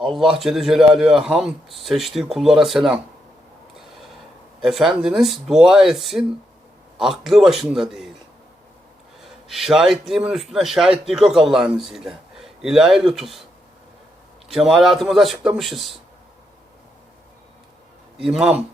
Allah Celle Celaluhu'ya ham seçtiği kullara selam. Efendiniz dua etsin, aklı başında değil. Şahitliğimin üstüne şahitlik yok Allah'ın izniyle. İlahi lütuf. Kemalatımızı açıklamışız. İmam,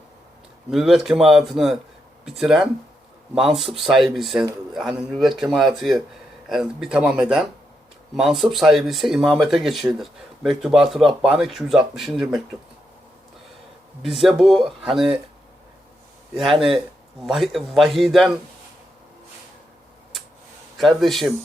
mürvet kemalatını bitiren mansıp sahibi ise, hani mürvet kemalatı yani bir tamam eden mansıp sahibi ise imamete geçirilir. Mektubat-ı Rabbani 260. mektup. Bize bu hani yani vahiy, vahiden kardeşim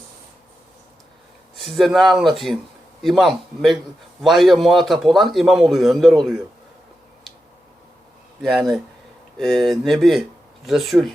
size ne anlatayım? İmam, vahye muhatap olan imam oluyor, önder oluyor. Yani e, Nebi, Resul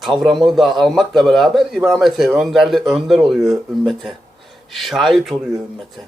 kavramını da almakla beraber imamete, önderli, önder oluyor ümmete. Şahit oluyor ümmete.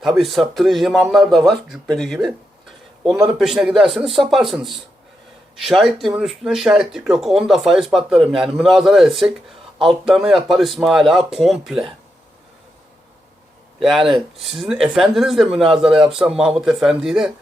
Tabi saptırıcı imamlar da var, cübbeli gibi. Onların peşine giderseniz saparsınız. Şahitliğimin üstüne şahitlik yok. 10 defa ispatlarım yani. Münazara etsek altlarını yapar İsmail komple. Yani sizin efendinizle münazara yapsam Mahmut Efendi ile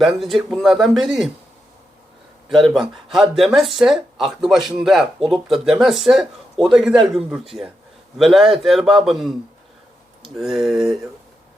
ben diyecek bunlardan beriyim. Gariban. Ha demezse aklı başında olup da demezse o da gider gümbürtüye. Velayet erbabının e,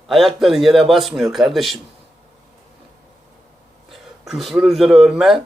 ayakları yere basmıyor kardeşim. Küfrün üzere ölme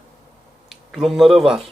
durumları var.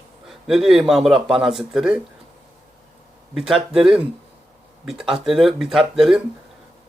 Ne diyor İmam-ı Rabbani Hazretleri? Bitatlerin bitatlerin, bitatlerin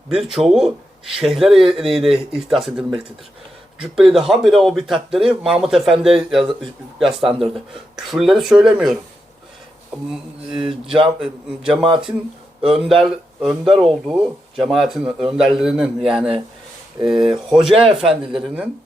birçoğu şeyhler eliyle ihdas edilmektedir. Cübbeli'de habire o bitatleri Mahmut Efendi yaslandırdı. Küfürleri söylemiyorum. Cem, cemaatin önder önder olduğu, cemaatin önderlerinin yani e, hoca efendilerinin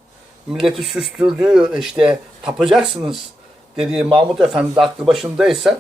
milleti süstürdüğü işte tapacaksınız dediği Mahmut Efendi de aklı başındaysa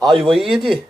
ayvayı yedi.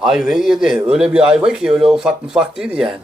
Ayvayı yedi. Öyle bir ayva ki öyle ufak mufak değil yani.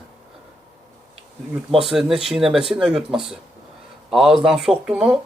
Yutması ne çiğnemesi ne yutması. Ağızdan soktu mu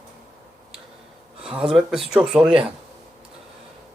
hazmetmesi çok zor yani.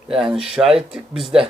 Yani şahitlik bizde.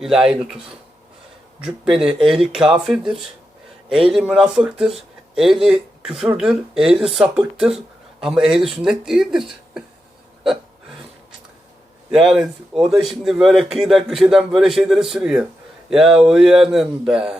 İlahi lütuf. Cübbeli ehli kafirdir. Ehli münafıktır. Ehli küfürdür. Ehli sapıktır. Ama ehli sünnet değildir. yani o da şimdi böyle kıyıdan köşeden böyle şeyleri sürüyor. Ya uyanın be.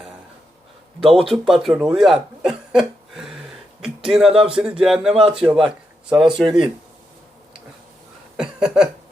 Davut'un patronu uyan. Gittiğin adam seni cehenneme atıyor bak. Sana söyleyeyim.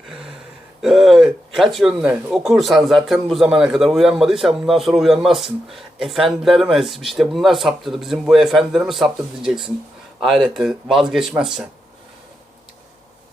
Ee, kaç yönüne okursan zaten bu zamana kadar uyanmadıysan bundan sonra uyanmazsın. Efendilerimiz işte bunlar saptırdı. Bizim bu efendilerimiz saptırdı diyeceksin. Ahirette vazgeçmezsen.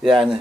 Yani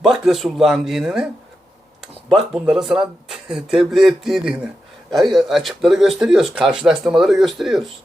bak Resulullah'ın dinine bak bunların sana tebliğ ettiği dine. Yani açıkları gösteriyoruz. Karşılaştırmaları gösteriyoruz.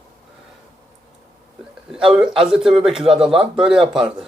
Hazreti Ebu Bekir radıyallahu böyle yapardı.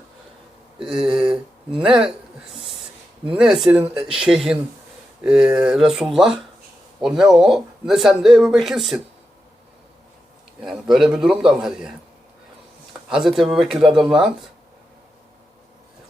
Ee, ne ne senin şeyhin e, Resulullah o ne o ne sen de Ebu Bekir'sin. Yani böyle bir durum da var yani. Hazreti Ebu Bekir radıyallahu anh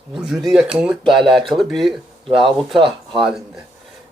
vücudi yakınlıkla alakalı bir rabıta halinde.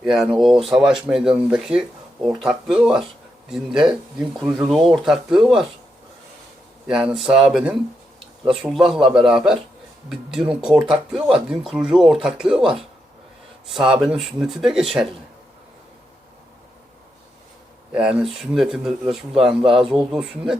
Yani o savaş meydanındaki ortaklığı var. Dinde, din kuruculuğu ortaklığı var. Yani sahabenin Resulullah'la beraber bir din ortaklığı var. Din kurucu ortaklığı var. Sahabenin sünneti de geçerli. Yani sünnetin Resulullah'ın razı olduğu sünnet,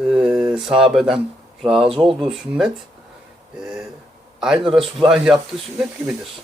e, sahabeden razı olduğu sünnet e, aynı Resulullah'ın yaptığı sünnet gibidir.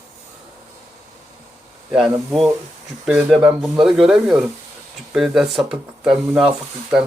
Yani bu cübbelide ben bunları göremiyorum. Cübbeliden sapıklıktan, münafıklıktan,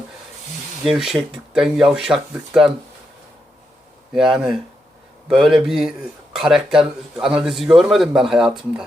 gevşeklikten, yavşaklıktan yani böyle bir karakter analizi görmedim ben hayatımda.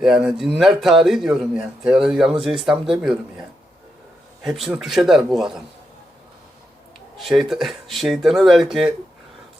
Yani dinler tarihi diyorum yani. Te- Yalnızca İslam demiyorum yani. Hepsini tuş eder bu adam. Şeyta, şeytanı belki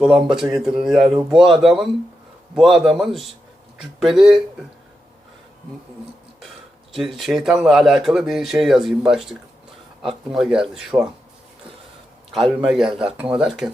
dolambaça getirir yani. Bu adamın bu adamın cübbeli ce- şeytanla alakalı bir şey yazayım başlık. Aklıma geldi şu an. Kalbime geldi aklıma derken.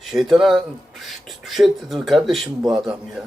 Şeytana tuş, tuş kardeşim bu adam ya.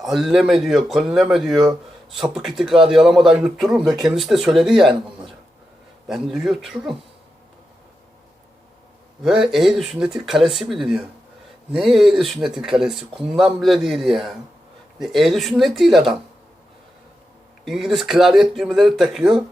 Alleme diyor, kolleme diyor. Sapık itikadı yalamadan yuttururum da kendisi de söyledi yani bunları. Ben diyor otururum. Ve ehl sünnetin kalesi biliniyor. Ne ehl sünnetin kalesi? Kumdan bile değil ya. Ehl sünnet değil adam. İngiliz kraliyet düğmeleri takıyor.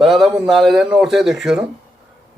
Ben adamın nanelerini ortaya döküyorum.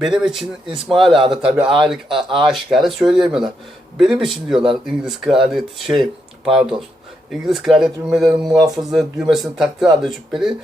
Benim için İsmail Ağa'da tabii ağalık, aşikare söyleyemiyorlar. Benim için diyorlar İngiliz kraliyet şey pardon. İngiliz kraliyet düğmelerinin muhafızlığı düğmesini taktığı halde cübbeli.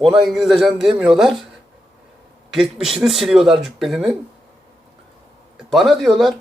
Ona İngiliz ajan diyemiyorlar. Geçmişini siliyorlar cübbelinin. Bana diyorlar.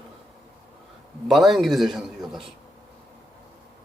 Bana İngiliz ajanı diyorlar.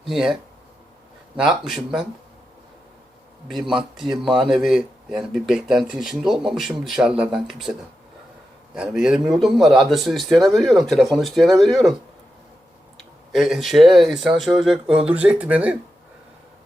Niye? Ne yapmışım ben? Bir maddi, manevi yani bir beklenti içinde olmamışım dışarılardan kimseden. Yani bir yerim yurdum var. Adresi isteyene veriyorum. Telefonu isteyene veriyorum. E, şeye İhsan Şöyle öldürecekti beni.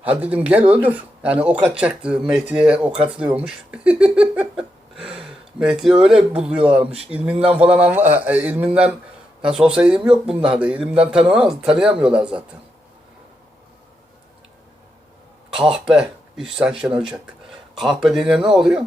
Hadi dedim gel öldür. Yani ok atacaktı. Mehdi'ye ok atılıyormuş. Mehdi'ye öyle buluyorlarmış. İlminden falan anla, e, ilminden nasıl olsa ilim yok bunlarda. İlimden tanımaz, tanıyamıyorlar zaten. Kahpe İhsan Şen Ocak. Kahpe deyince ne oluyor?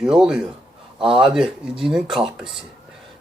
İyi oluyor. Adi, dinin kahpesi.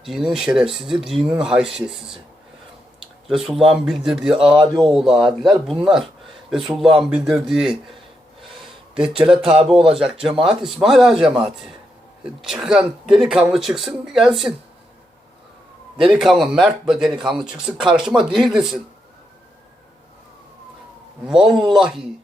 Dinin şerefsizi, dinin haysiyetsizi. Resulullah'ın bildirdiği adi oğlu adiler bunlar. Resulullah'ın bildirdiği Deccale tabi olacak cemaat İsmail Ağa cemaati. Çıkan delikanlı çıksın gelsin. Delikanlı, mert ve delikanlı çıksın karşıma değil desin. Vallahi,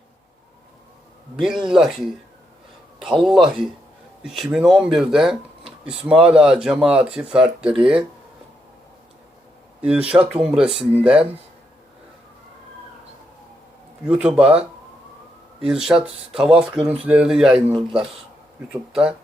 billahi, tallahi 2011'de İsmail Ağa cemaati fertleri İrşat Umresi'nden YouTube'a İrşat tavaf görüntülerini yayınladılar YouTube'da.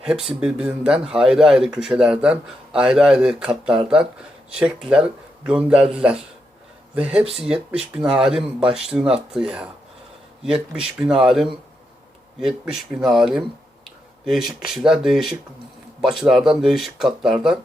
Hepsi birbirinden ayrı ayrı köşelerden, ayrı ayrı katlardan çektiler, gönderdiler. Ve hepsi 70 bin alim başlığını attı ya. 70 bin alim, 70 bin alim, değişik kişiler, değişik başlardan, değişik katlardan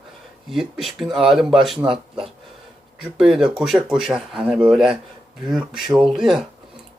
70 bin alim başlığını attılar. Cübbeyi de koşa koşa hani böyle büyük bir şey oldu ya.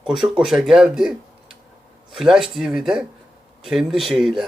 Koşa koşa geldi. Flash TV'de kendi şeyiyle.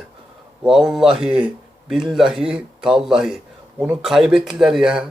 Vallahi, billahi, tallahi. Onu kaybettiler ya.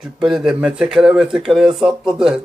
Cübbeli de metrekare metrekareye sapladı.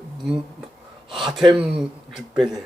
Hatem cübbeli.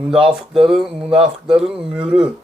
Münafıkların, münafıkların mührü.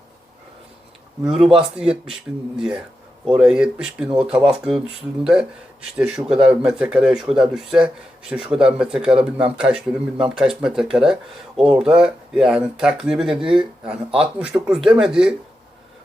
Mührü bastı 70 bin diye. Oraya 70 bin o tavaf görüntüsünde işte şu kadar metrekareye şu kadar düşse işte şu kadar metrekare bilmem kaç dönüm bilmem kaç metrekare orada yani takribi dedi yani 69 demedi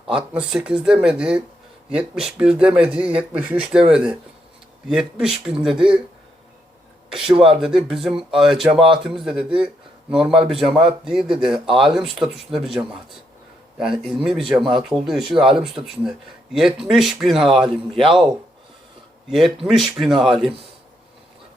68 demedi 71 demedi 73 demedi 70 bin dedi kişi var dedi bizim e, cemaatimiz de dedi normal bir cemaat değil dedi alim statüsünde bir cemaat. Yani ilmi bir cemaat olduğu için alim statüsünde. 70 bin alim yahu. 70 bin alim.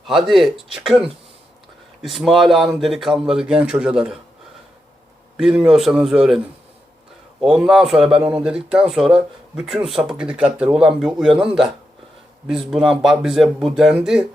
Hadi çıkın. İsmail Ağa'nın delikanlıları, genç hocaları. Bilmiyorsanız öğrenin. Ondan sonra ben onu dedikten sonra bütün sapık dikkatleri olan bir uyanın da biz buna bize bu dendi.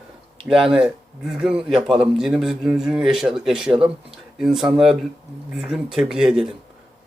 Yani düzgün yapalım, dinimizi düzgün yaşayalım, insanlara düzgün tebliğ edelim.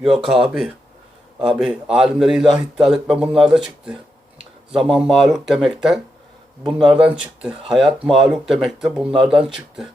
Yok abi. Abi alimleri ilah iddia etme bunlarda çıktı. Zaman maluk demekten bunlardan çıktı. Hayat maluk demekte bunlardan çıktı.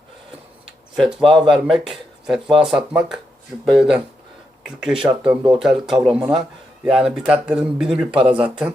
Fetva vermek, fetva satmak cübbeleden. Türkiye şartlarında otel kavramına yani bitatlerin bini bir para zaten.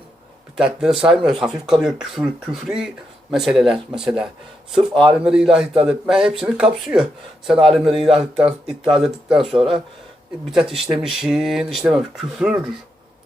Bitatleri saymıyoruz. Hafif kalıyor küfür, küfrü meseleler mesela. Sırf alimleri ilah iddia etme hepsini kapsıyor. Sen alimleri ilah iddia ettikten sonra bitat işlemişin, işlememiş. Küfürdür.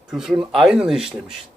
Küfrün aynını işlemişsin.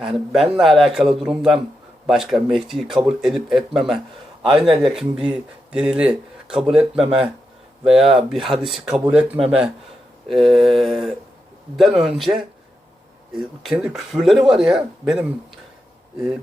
Yani benle alakalı durumdan başka Mehdi'yi kabul edip etmeme, aynı yakın bir delili kabul etmeme veya bir hadisi kabul etmeme e, den önce e, kendi küfürleri var ya. Benim e,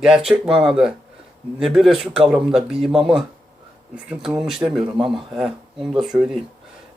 gerçek manada Nebi Resul kavramında bir imamı üstün kılınmış demiyorum ama he, onu da söyleyeyim.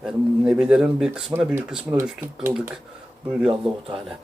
Yani nebilerin bir kısmına büyük kısmına üstün kıldık buyuruyor Allahu Teala.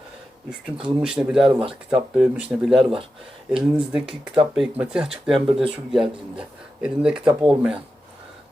Üstün kılınmış nebiler var, kitap verilmiş nebiler var. Elinizdeki kitap ve hikmeti açıklayan bir Resul geldiğinde, elinde kitap olmayan,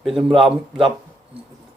benim Rab, Rab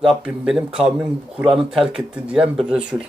Rabbim benim kavmim Kur'an'ı terk etti diyen bir Resul.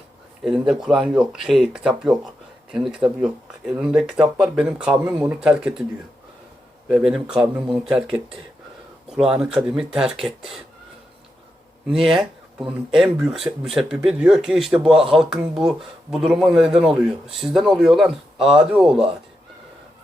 Elinde Kur'an yok, şey kitap yok. Kendi kitabı yok. Elinde kitap var, benim kavmim bunu terk etti diyor. Ve benim kavmim bunu terk etti. Kur'an-ı Kadim'i terk etti. Niye? Bunun en büyük se- müsebbibi diyor ki işte bu halkın bu bu durumu neden oluyor? Sizden oluyor lan. Adi oğlu adi.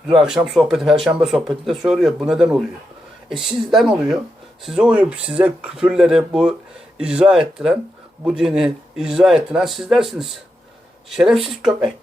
Dün akşam sohbeti, perşembe sohbetinde soruyor. Bu neden oluyor? E sizden oluyor. Size uyup size küfürleri bu icra ettiren, bu dini icra ettiren sizlersiniz. Şerefsiz köpek.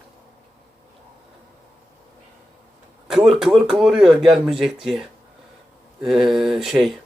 Kıvır kıvır kıvırıyor gelmeyecek diye. Ee, şey.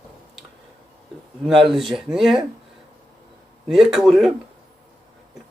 Hünerlice. Niye? Niye kıvırıyorsun?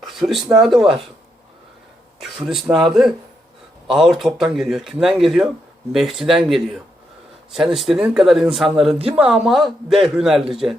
Küfür isnadı var. Küfür isnadı ağır toptan geliyor. Kimden geliyor? Mehdi'den geliyor. Sen istediğin kadar insanları değil mi ama de hünerlice.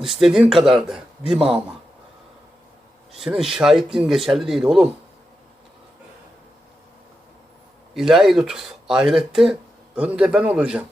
İstediğin kadar da mi ama. Senin şahitliğin geçerli değil oğlum. İlahi lütuf ahirette önde ben olacağım.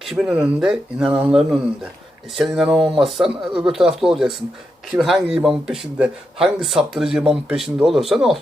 Kimin önünde? İnananların önünde. E sen inanan olmazsan öbür tarafta olacaksın. Kim hangi imamın peşinde, hangi saptırıcı imamın peşinde olursan ol.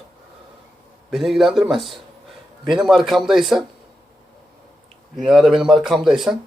Beni ilgilendirmez. Benim arkamdaysan, dünyada benim arkamdaysan,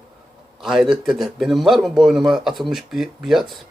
ahirette de. Benim var mı boynuma atılmış bir biat?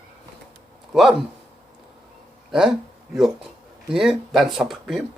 Var mı? He? Yok. Niye? Ben sapık mıyım?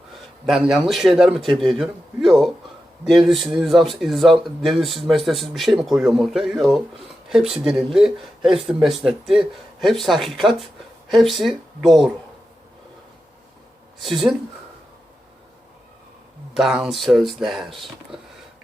Ben yanlış şeyler mi tebliğ ediyorum? Yok. Delilsiz, ilzam, ilzam, delilsiz, mesnetsiz bir şey mi koyuyorum ortaya? Yok. Hepsi delilli, hepsi mesnetli, hepsi hakikat, hepsi doğru. Sizin dansözler,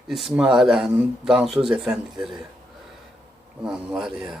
İsmail Ağa'nın dansöz efendileri. Ulan var ya.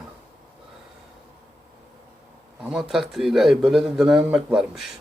Ama takdir ilahi böyle de denemek varmış.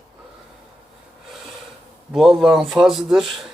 Bu Allah'ın fazlıdır.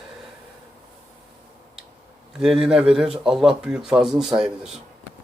Dilediğine verir. Allah büyük fazlın sahibidir.